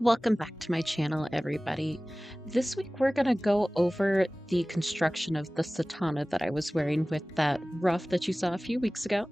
Welcome back to my channel, everybody. This week we're going to go over the construction of the sottona that I was wearing with that ruff that you saw a few weeks ago.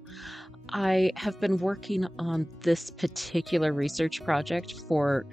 I have been working on this particular research project for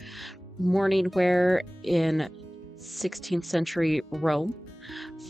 mourning wear in 16th century Rome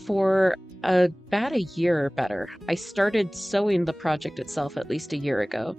for about a year or better. I started sewing the project itself at least a year ago,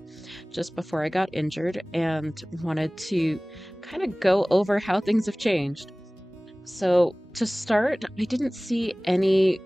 just before I got injured, and wanted to kind of go over how things have changed. So, to start, I didn't see any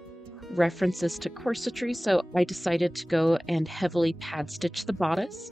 references to corsetry, so I decided to go and heavily pad stitch the bodice.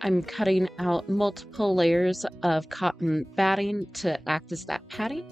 I'm cutting out multiple layers of cotton batting to act as that padding.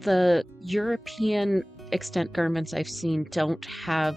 The European extent garments I've seen don't have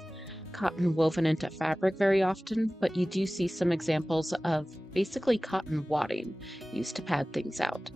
cotton woven into fabric very often, but you do see some examples of basically cotton wadding used to pad things out.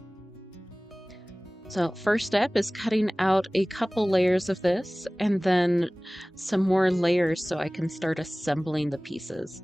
So, first step is cutting out a couple layers of this and then some more layers so I can start assembling the pieces.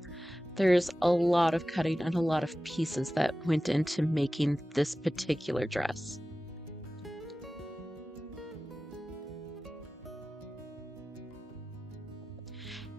There's a lot of cutting and a lot of pieces that went into making this particular dress.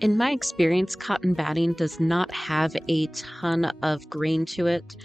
In my experience, cotton batting does not have a ton of grain to it.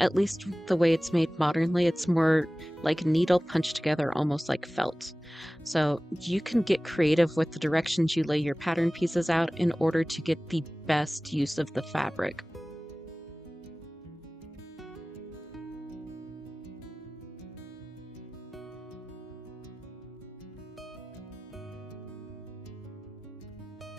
At least the way it's made modernly, it's more like needle punched together, almost like felt. So you can get creative with the directions you lay your pattern pieces out in order to get the best use of the fabric.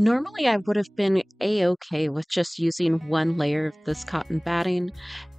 Normally, I would have been a-okay with just using one layer of this cotton batting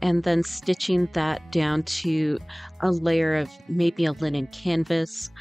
and then stitching that down to a layer of maybe a linen canvas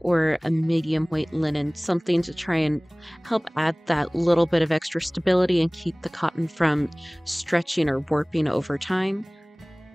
or a medium weight linen, something to try and help add that little bit of extra stability and keep the cotton from stretching or warping over time.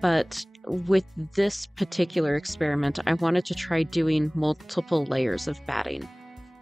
But with this particular experiment, I wanted to try doing multiple layers of batting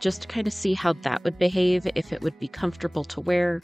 just to kind of see how that would behave, if it would be comfortable to wear.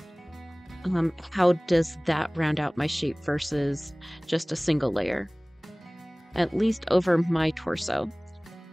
Um, how does that round out my shape versus just a single layer? At least over my torso.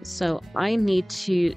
So I need to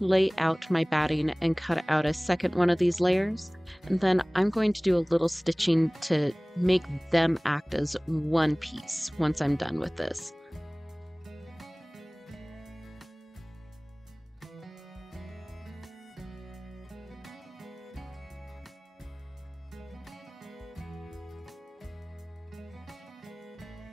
lay out my batting and cut out a second one of these layers. And then I'm going to do a little stitching to make them act as one piece once I'm done with this.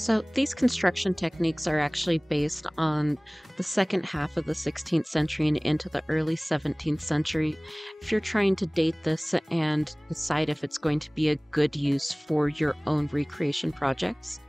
So, these construction techniques are actually based on the second half of the 16th century and into the early 17th century. If you're trying to date this and decide if it's going to be a good use for your own recreation projects,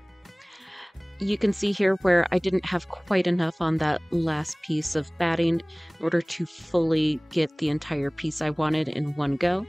you can see here where I didn't have quite enough on that last piece of batting in order to fully get the entire piece I wanted in one go.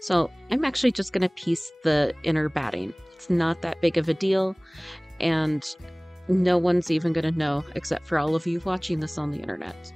So I'm actually just going to piece the inner batting. It's not that big of a deal and no one's even going to know except for all of you watching this on the internet.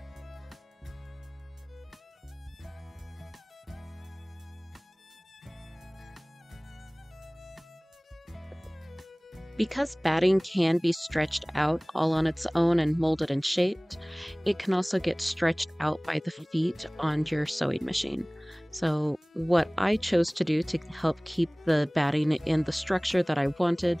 Because batting can be stretched out all on its own and molded and shaped, it can also get stretched out by the feet on your sewing machine. So, what I chose to do to help keep the batting in the structure that I wanted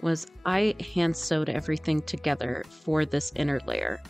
was I hand sewed everything together for this inner layer.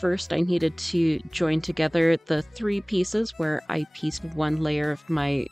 First, I needed to join together the three pieces where I pieced one layer of my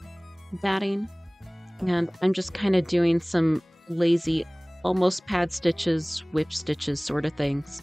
batting. And I'm just kind of doing some lazy almost pad stitches, whip stitches sort of things.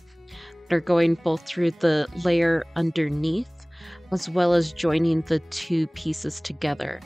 They're going both through the layer underneath as well as joining the two pieces together.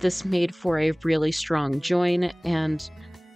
This made for a really strong join and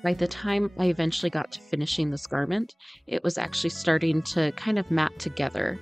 by the time I eventually got to finishing this garment, it was actually starting to kind of mat together.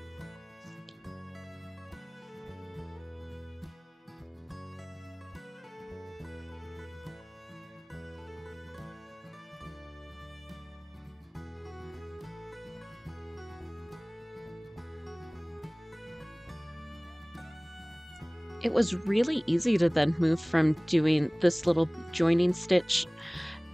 It was really easy to then move from doing this little joining stitch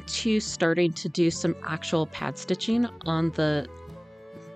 to starting to do some actual pad stitching on the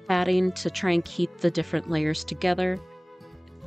batting to try and keep the different layers together.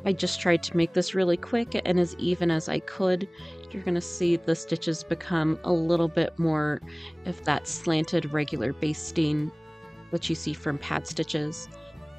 I just tried to make this really quick and as even as I could. You're going to see the stitches become a little bit more of that slanted regular basting that you see from pad stitches.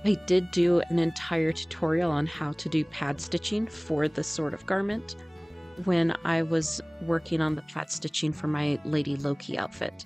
I did do an entire tutorial on how to do pad stitching for this sort of garment when I was working on the pad stitching for my Lady Loki outfit.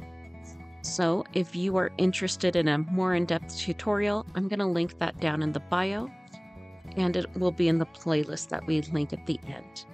So if you are interested in a more in-depth tutorial, I'm going to link that down in the bio and it will be in the playlist that we link at the end.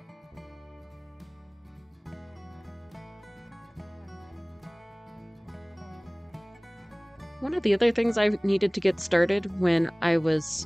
One of the other things I needed to get started when I was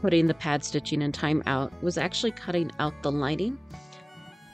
putting the pad stitching and time out was actually cutting out the lining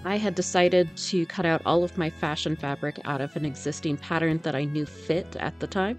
I had decided to cut out all of my fashion fabric out of an existing pattern that I knew fit at the time.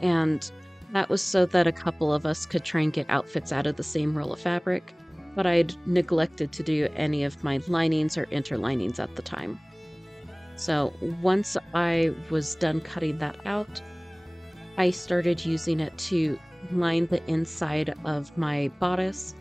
And that was so that a couple of us could try and get outfits out of the same roll of fabric, but I'd neglected to do any of my linings or interlinings at the time. So once I was done cutting that out, I started using it to line the inside of my bodice.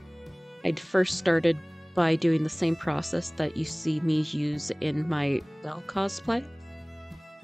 I'd first started by doing the same process that you see me use in my Belle cosplay,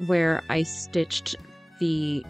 where I stitched the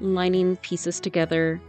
lining pieces together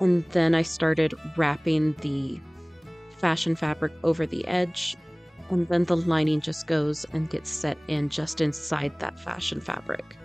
and then I started wrapping the fashion fabric over the edge and then the lining just goes and gets set in just inside that fashion fabric.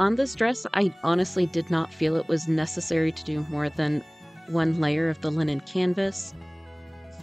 On this dress, I honestly did not feel it was necessary to do more than one layer of the linen canvas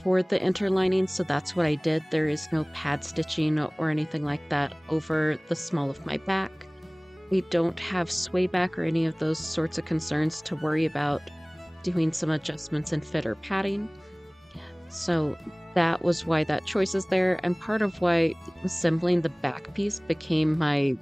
for the interlining, so that's what I did. There is no pad stitching or anything like that over the small of my back. We don't have sway back or any of those sorts of concerns to worry about doing some adjustments in fit or padding. So that was why that choice is there, and part of why assembling the back piece became my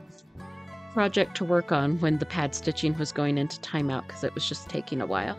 project to work on when the pad stitching was going into timeout because it was just taking a while.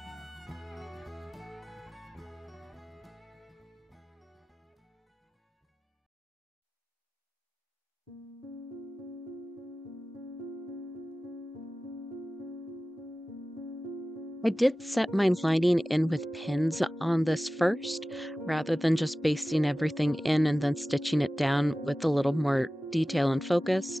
I did set my lining in with pins on this first, rather than just basting everything in and then stitching it down with a little more detail and focus,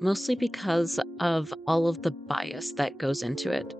mostly because of all of the bias that goes into it.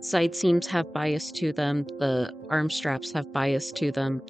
Side seams have bias to them, the arm straps have bias to them.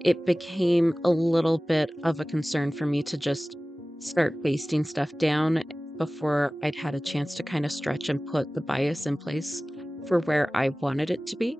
It became a little bit of a concern for me to just start basting stuff down before I'd had a chance to kind of stretch and put the bias in place for where I wanted it to be.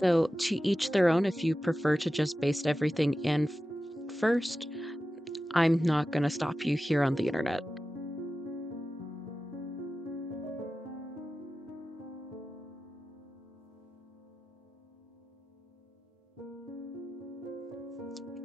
So, to each their own, if you prefer to just baste everything in first, I'm not going to stop you here on the internet.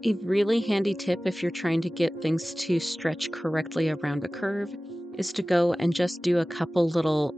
A really handy tip if you're trying to get things to stretch correctly around a curve is to go and just do a couple little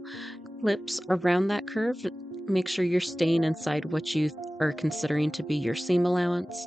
clips around that curve. Make sure you're staying inside what you are considering to be your seam allowance.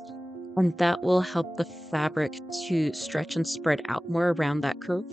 And that will help the fabric to stretch and spread out more around that curve.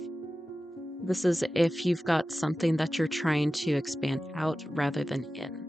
This is if you've got something that you're trying to expand out rather than in.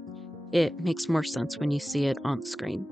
It makes more sense when you see it on screen.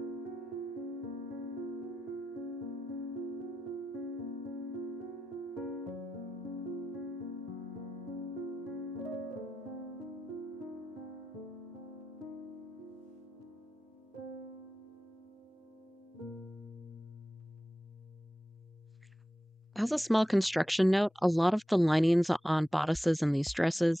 A small construction note, a lot of the linings on bodices in these dresses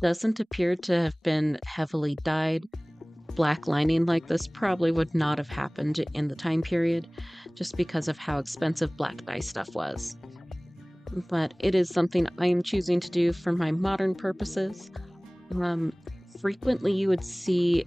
doesn't appear to have been heavily dyed. Black lining like this probably would not have happened in the time period, just because of how expensive black dye stuff was. But it is something I am choosing to do for my modern purposes. Um, frequently, you would see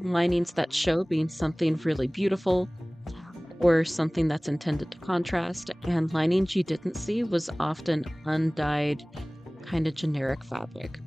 linings that show being something really beautiful or something that's intended to contrast, and linings you didn't see was often undyed, kind of generic fabric.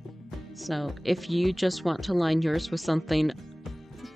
So if you just want to line yours with something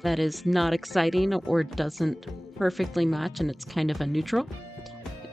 that is not exciting or doesn't perfectly match and it's kind of a neutral,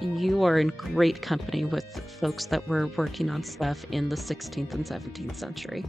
you are in great company with folks that were working on stuff in the 16th and 17th century.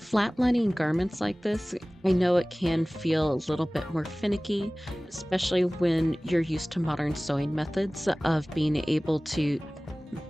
Flatlining garments like this, I know it can feel a little bit more finicky, especially when you're used to modern sewing methods of being able to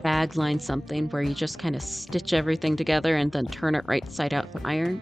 bag line something where you just kind of stitch everything together and then turn it right side out to iron.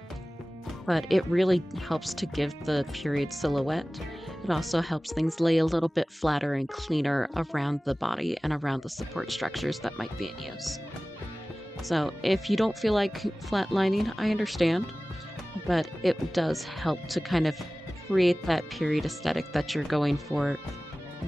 But it really helps to give the period silhouette. It also helps things lay a little bit flatter and cleaner around the body and around the support structures that might be in use. So if you don't feel like flatlining, I understand, but it does help to kind of create that period aesthetic that you're going for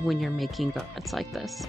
when you're making garments like this.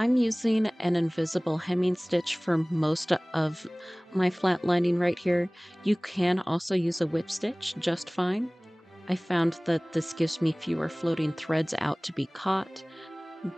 I'm using an invisible hemming stitch for most of my flat lining right here. You can also use a whip stitch just fine. I found that this gives me fewer floating threads out to be caught,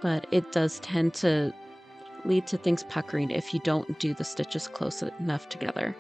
but it does tend to lead to things puckering if you don't do the stitches close enough together,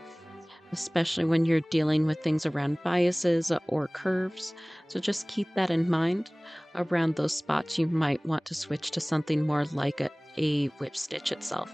especially when you're dealing with things around biases or curves. So just keep that in mind. Around those spots, you might want to switch to something more like a a whip stitch itself.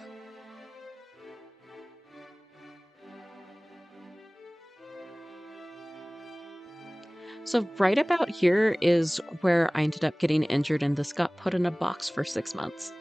So, right about here is where I ended up getting injured, and this got put in a box for six months.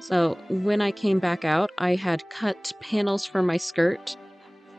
So, when I came back out, I had cut panels for my skirt,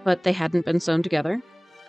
but they hadn't been sewn together.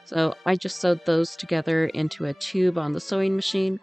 So, I just sewed those together into a tube on the sewing machine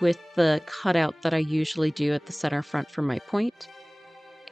with the cutout that I usually do at the center front for my point.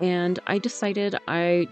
And I decided I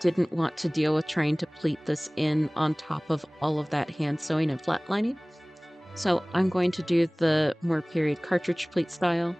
didn't want to deal with trying to pleat this in on top of all of that hand sewing and flatlining. So I'm going to do the more period cartridge pleat style.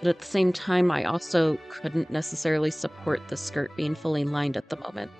But at the same time, I also couldn't necessarily support the skirt being fully lined at the moment.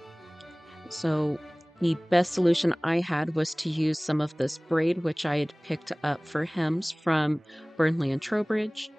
So the best solution I had was to use some of this braid, which I had picked up for hems from Burnley and Trowbridge.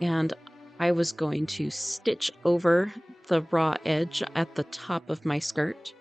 And I was going to stitch over the raw edge at the top of my skirt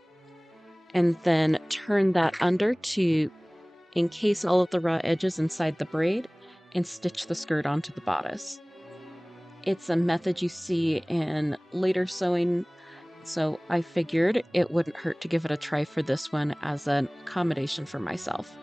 and then turn that under to encase all of the raw edges inside the braid and stitch the skirt onto the bodice. It's a method you see in later sewing so I figured it wouldn't hurt to give it a try for this one as an accommodation for myself.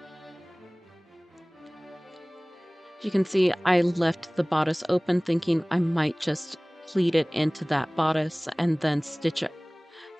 You can see I left the bodice open thinking I might just pleat it into that bodice and then stitch it,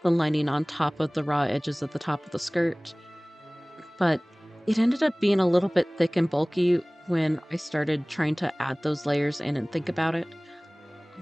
the lining on top of the raw edges of the top of the skirt. But it ended up being a little bit thick and bulky when I started trying to add those layers in and think about it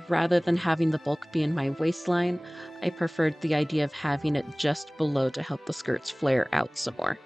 rather than having the bulk be in my waistline, I preferred the idea of having it just below to help the skirts flare out some more.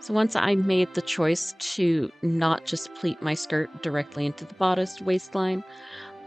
So once I made the choice to not just pleat my skirt directly into the bodice waistline,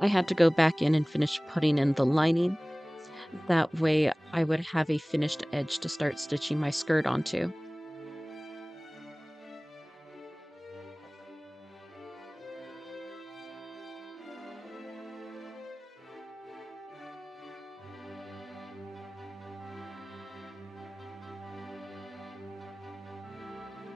I had to go back in and finish putting in the lining. That way I would have a finished edge to start stitching my skirt onto.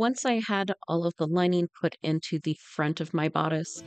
Once I had all of the lining put into the front of my bodice,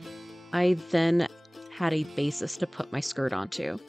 I then had a basis to put my skirt onto.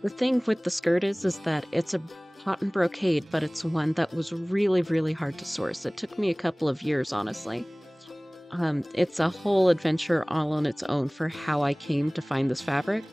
The thing with the skirt is, is that it's a cotton brocade, but it's one that was really, really hard to source. It took me a couple of years, honestly. Um, it's a whole adventure all on its own for how I came to find this fabric.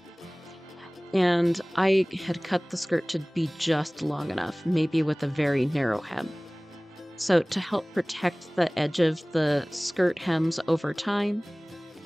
And I had cut the skirt to be just long enough, maybe with a very narrow hem. So, to help protect the edge of the skirt hems over time,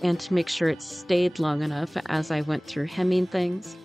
and to make sure it stayed long enough as I went through hemming things,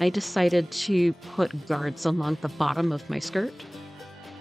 I decided to put guards along the bottom of my skirt.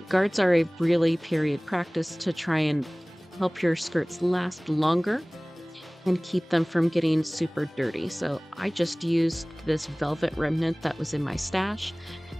Guards are a really period practice to try and help your skirts last longer and keep them from getting super dirty. So I just used this velvet remnant that was in my stash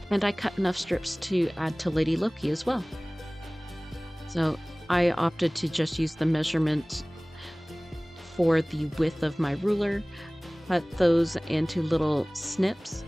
and I cut enough strips to add to Lady Loki as well. So I opted to just use the measurement for the width of my ruler, cut those into little snips.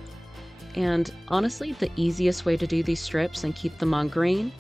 And honestly, the easiest way to do these strips and keep them on grain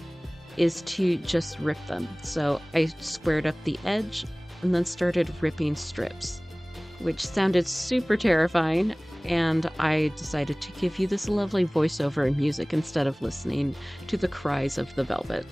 is to just rip them. So I squared up the edge and then started ripping strips, which sounded super terrifying. And I decided to give you this lovely voiceover and music instead of listening to the cries of the velvet.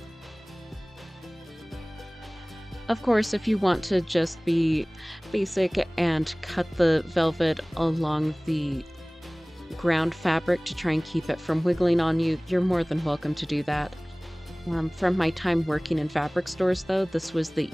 Of course, if you want to just be basic and cut the velvet along the ground fabric to try and keep it from wiggling on you, you're more than welcome to do that. Um, from my time working in fabric stores, though, this was the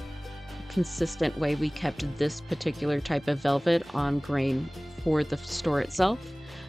consistent way we kept this particular type of velvet on grain for the store itself.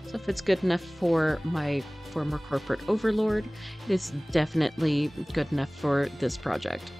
So if it's good enough for my former corporate overlord, it's definitely good enough for this project.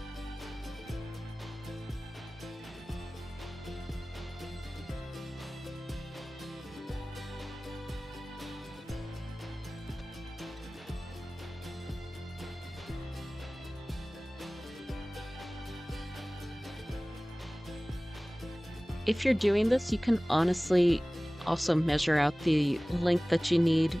If you're doing this, you can honestly also measure out the length that you need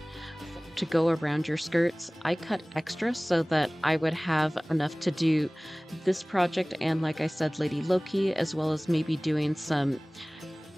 to go around your skirts. I cut extra so that I would have enough to do this project and, like I said, Lady Loki, as well as maybe doing some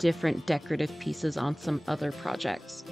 different decorative pieces on some other projects.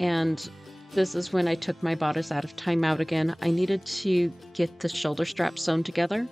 And this is when I took my bodice out of timeout again. I needed to get the shoulder straps sewn together.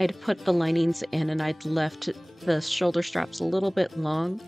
I'd put the linings in and I'd left the shoulder straps a little bit long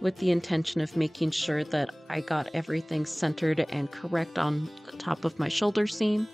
with the intention of making sure that I got everything centered and correct on the top of my shoulder seam.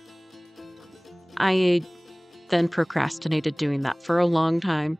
I then procrastinated doing that for a long time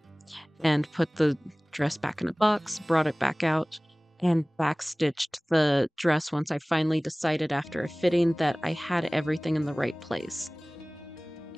and put the dress back in a box, brought it back out, and backstitched the dress once I finally decided after a fitting that I had everything in the right place.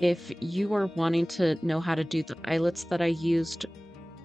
If you are wanting to know how to do the eyelets that I used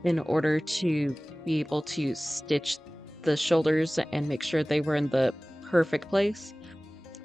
in order to be able to stitch the shoulders and make sure they were in the perfect place.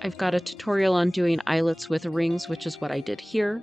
I've got a tutorial on doing eyelets with rings, which is what I did here.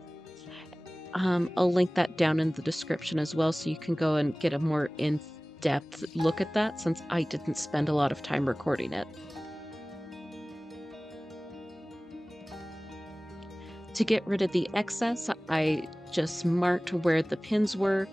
Um, I'll link that down in the description as well so you can go and get a more in-depth look at that since I didn't spend a lot of time recording it. To get rid of the excess, I just marked where the pins were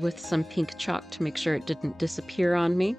with some pink chalk to make sure it didn't disappear on me.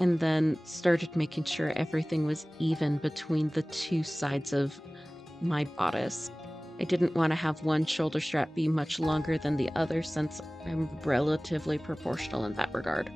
And then started making sure everything was even between the two sides of my bodice. I didn't want to have one shoulder strap be much longer than the other since I'm relatively proportional in that regard.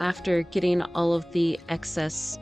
After getting all of the excess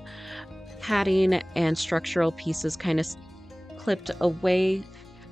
padding and structural pieces kind of clipped away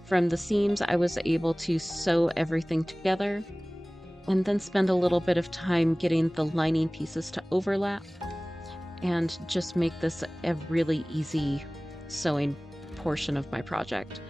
from the seams, I was able to sew everything together and then spend a little bit of time getting the lining pieces to overlap and just make this a really easy sewing portion of my project.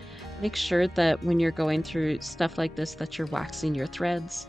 Make sure that when you're going through stuff like this that you're waxing your threads.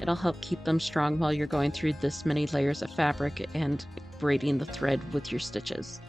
It'll help keep them strong while you're going through this many layers of fabric and braiding the thread with your stitches.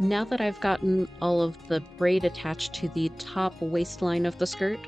Now that I've gotten all of the braid attached to the top waistline of the skirt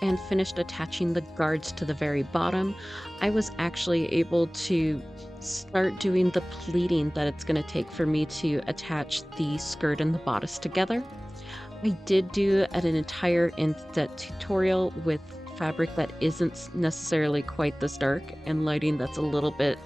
and finished attaching the guards to the very bottom, I was actually able to start doing the pleating that it's going to take for me to attach the skirt and the bodice together. I did do an entire in-depth tutorial with fabric that isn't necessarily quite this dark and lighting that's a little bit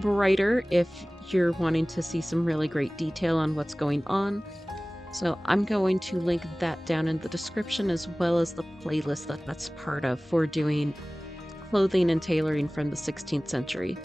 brighter if you're wanting to see some really great detail on what's going on. So I'm going to link that down in the description as well as the playlist that that's part of for doing clothing and tailoring from the 16th century.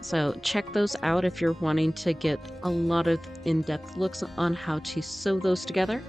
So check those out if you're wanting to get a lot of in-depth looks on how to sew those together.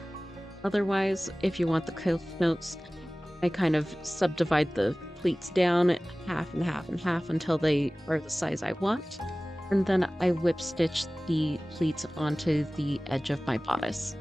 Otherwise, if you want the cliff notes, I kind of subdivide the pleats down half and half and half until they are the size I want. And then I whip stitch the pleats onto the edge of my bodice.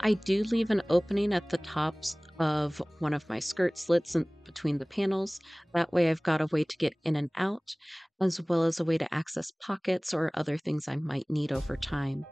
I do leave an opening at the tops of one of my skirt slits between the panels. That way I've got a way to get in and out, as well as a way to access pockets or other things I might need over time.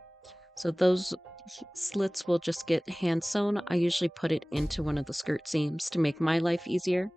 So those slits will just get hand sewn. I usually put it into one of the skirt seams to make my life easier.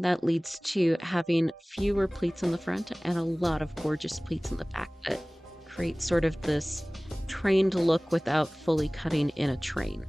That leads to having fewer pleats in the front and a lot of gorgeous pleats in the back that create sort of this trained look without fully cutting in a train.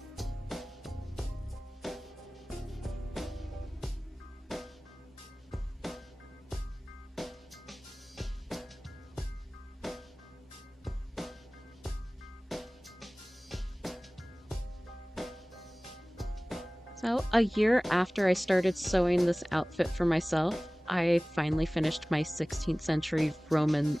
So, a year after I started sewing this outfit for myself, I finally finished my 16th century Roman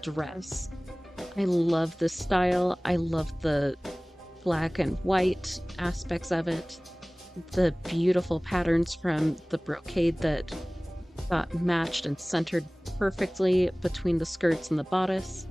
dress. I love this style. I love the black and white aspects of it, the beautiful patterns from the brocade that got matched and centered perfectly between the skirts and the bodice.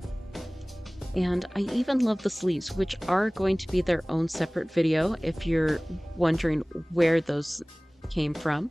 And I even love the sleeves, which are going to be their own separate video if you're wondering where those came from.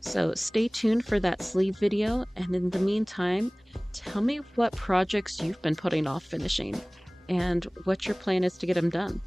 So stay tuned for that sleeve video. And in the meantime, tell me what projects you've been putting off finishing and what your plan is to get them done.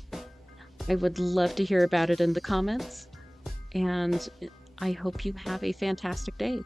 I would love to hear about it in the comments. And I hope you have a fantastic day.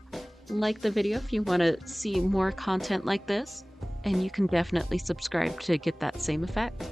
Like the video if you want to see more content like this and you can definitely subscribe to get that same effect.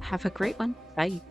Have a great one. Bye.